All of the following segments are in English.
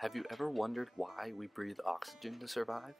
Have you ever wondered why we breathe oxygen to survive?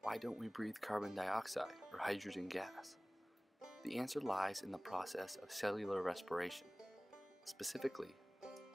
Why don't we breathe carbon dioxide or hydrogen gas? The answer lies in the process of cellular respiration. Specifically,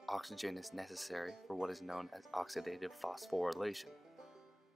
oxygen is necessary for what is known as oxidative phosphorylation.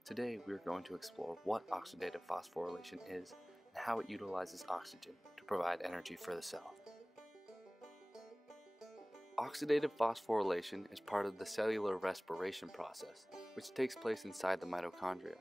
Today we are going to explore what oxidative phosphorylation is and how it utilizes oxygen to provide energy for the cell. Oxidative phosphorylation is part of the cellular respiration process, which takes place inside the mitochondria.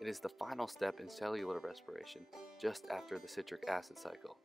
It is the final step in cellular respiration, just after the citric acid cycle.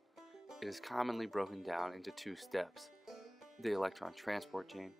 It is commonly broken down into two steps, the electron transport chain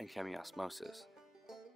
and chemiosmosis.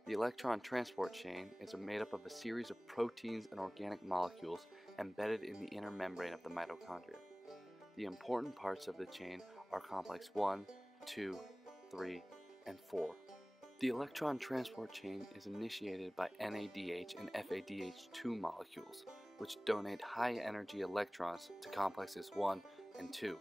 The electron transport chain is made up of a series of proteins and organic molecules embedded in the inner membrane of the mitochondria. The important parts of the chain are complex 1, 2, 3, and 4. The electron transport chain is initiated by NADH and FADH2 molecules, which donate high energy electrons to complexes 1 and 2.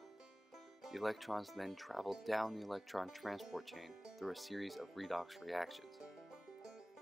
The electrons then travel down the electron transport chain through a series of redox reactions.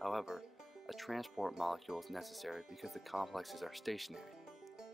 However, a transport molecule is necessary because the complexes are stationary.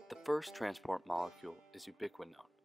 The first transport molecule is ubiquinone.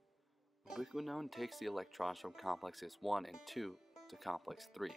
Ubiquinone takes the electrons from complexes 1 and 2 to complex 3.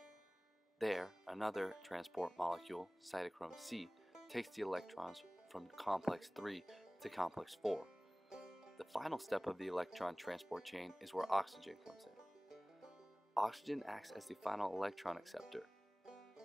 There, another transport molecule, cytochrome C, takes the electrons from complex 3 to complex 4. The final step of the electron transport chain is where oxygen comes in. Oxygen acts as the final electron acceptor.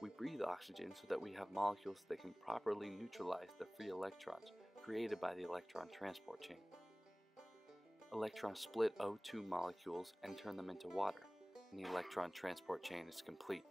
We breathe oxygen so that we have molecules that can properly neutralize the free electrons created by the electron transport chain. Electrons split O2 molecules and turn them into water, and the electron transport chain is complete.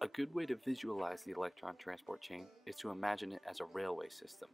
A good way to visualize the electron transport chain is to imagine it as a railway system.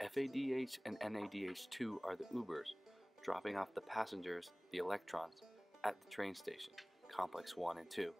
FADH and NADH2 are the Ubers, dropping off the passengers, the electrons, at the train station, complex 1 and 2.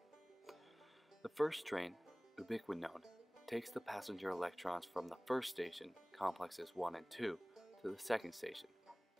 The first train, ubiquinone, takes the passenger electrons from the first station, complexes 1 and 2, to the second station,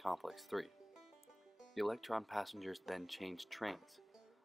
complex 3. The electron passengers then change trains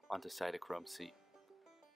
onto cytochrome C.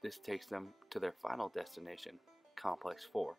This takes them to their final destination, complex 4.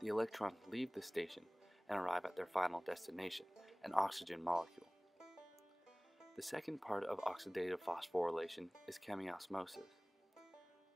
The electrons leave the station and arrive at their final destination, an oxygen molecule. The second part of oxidative phosphorylation is chemiosmosis.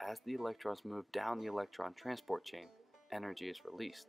As the electrons move down the electron transport chain, energy is released.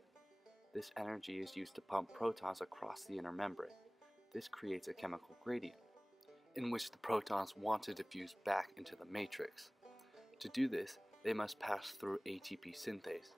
This energy is used to pump protons across the inner membrane. This creates a chemical gradient, in which the protons want to diffuse back into the matrix. To do this, they must pass through ATP synthase.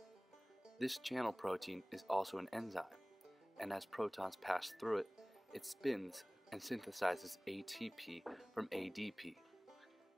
This channel protein is also an enzyme, and as protons pass through it, it spins and synthesizes ATP from ADP.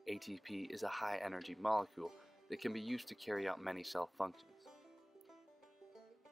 ATP is a high energy molecule that can be used to carry out many cell functions.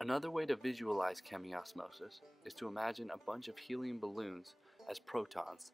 Another way to visualize chemiosmosis is to imagine a bunch of helium balloons as protons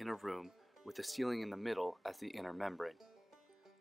in a room with a ceiling in the middle as the inner membrane.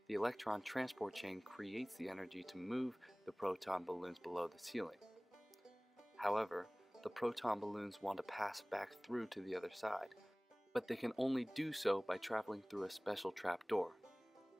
The electron transport chain creates the energy to move the proton balloons below the ceiling. However, the proton balloons want to pass back through to the other side, but they can only do so by traveling through a special trap door.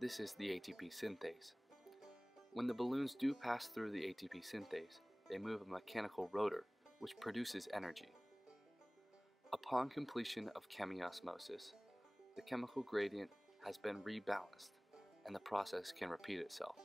This is the ATP synthase. When the balloons do pass through the ATP synthase, they move a mechanical rotor, which produces energy. Upon completion of chemiosmosis, the chemical gradient has been rebalanced, and the process can repeat itself.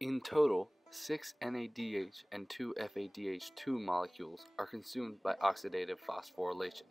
In total, 6 NADH and 2 FADH2 molecules are consumed by oxidative phosphorylation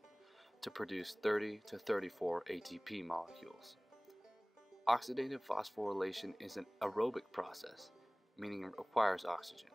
to produce 30 to 34 ATP molecules. Oxidative phosphorylation is an aerobic process, meaning it requires oxygen,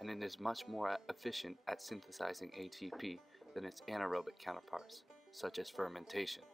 and it is much more efficient at synthesizing ATP than its anaerobic counterparts, such as fermentation.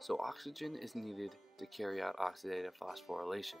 So oxygen is needed to carry out oxidative phosphorylation,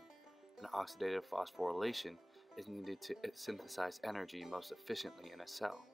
and oxidative phosphorylation is needed to uh, synthesize energy most efficiently in a cell.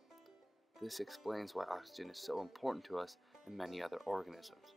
This explains why oxygen is so important to us and many other organisms.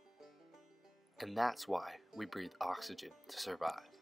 And that's why we breathe oxygen to survive.